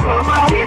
Power, We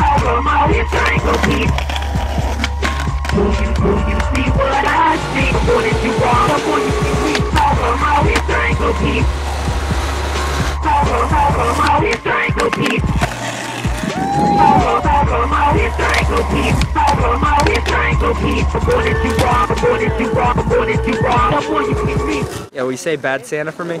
Yeah, will you say bad Santa for me?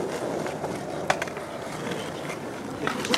Thank you.